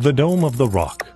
The Dome of the Rock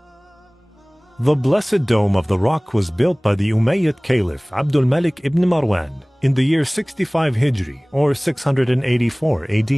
The Blessed Dome of the Rock was built by the Umayyad Caliph Abdul Malik ibn Marwan in the year 65 Hijri or 684 AD.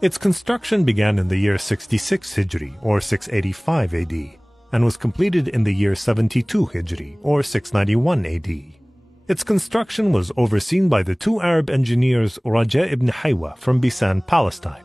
Its construction began in the year 66 Hijri or 685 AD and was completed in the year 72 Hijri or 691 AD. Its construction was overseen by the two Arab engineers Raja ibn Haywa from Bisan, Palestine,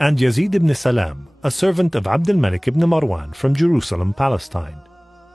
and Yazid ibn Salam, a servant of Abdul Malik ibn Marwan from Jerusalem, Palestine.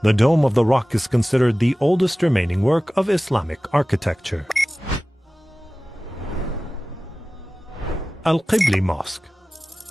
The Dome of the Rock is considered the oldest remaining work of Islamic architecture. Al-Qibli Mosque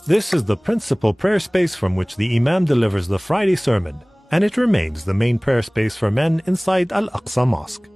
This is the principal prayer space from which the Imam delivers the Friday sermon, and it remains the main prayer space for men inside Al-Aqsa Mosque.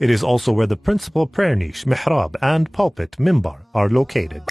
It is also where the principal prayer niche, mihrab, and pulpit, mimbar, are located.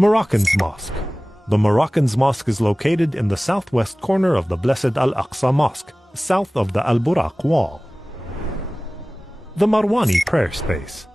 Moroccans Mosque The Moroccans Mosque is located in the southwest corner of the Blessed Al-Aqsa Mosque, south of the Al-Buraq Wall. The Marwani Prayer Space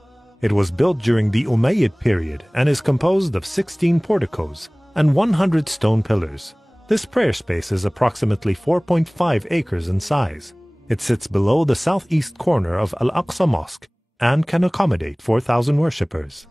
It was built during the Umayyad period and is composed of 16 porticos and 100 stone pillars. This prayer space is approximately 4.5 acres in size. It sits below the southeast corner of Al Aqsa Mosque and can accommodate 4,000 worshippers.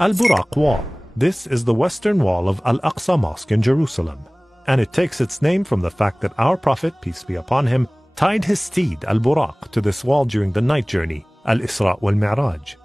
Al Buraq Wall. This is the western wall of Al Aqsa Mosque in Jerusalem, and it takes its name from the fact that our Prophet, peace be upon him, tied his steed Al Buraq to this wall during the night journey, Al Isra wal Mi'raj.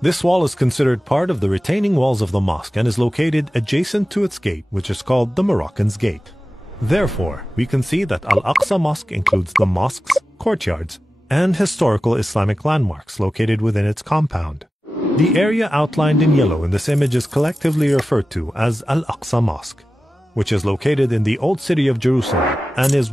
This wall is considered part of the retaining walls of the mosque and is located adjacent to its gate, which is called the Moroccans Gate. Therefore, we can see that Al-Aqsa Mosque includes the mosques, courtyards, and historical Islamic landmarks located within its compound. The area outlined in yellow in this image is collectively referred to as Al-Aqsa Mosque, which is located in the Old City of Jerusalem and is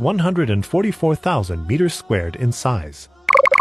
144,000 meters squared in size.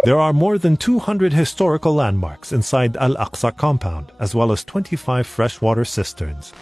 There are more than 200 historical landmarks inside Al-Aqsa compound, as well as 25 freshwater cisterns.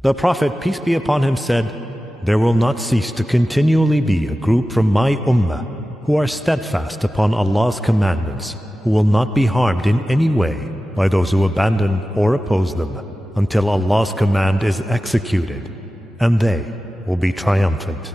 The Prophet, peace be upon him, said, there will not cease to continually be a group from my ummah who are steadfast upon Allah's commandments, who will not be harmed in any way by those who abandon or oppose them until Allah's command is executed, and they will be triumphant.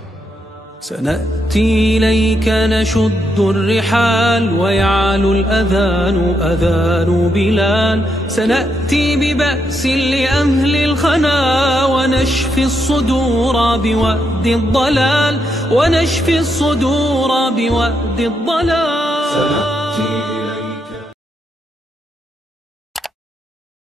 سنأتي إليك نشد الرحال ويعلو الأذان أذان بلال سنأتي ببأس لأهل الخنا ونشفي الصدور بوأد الضلال ونشفي الصدور بوأد الضلال سنأتي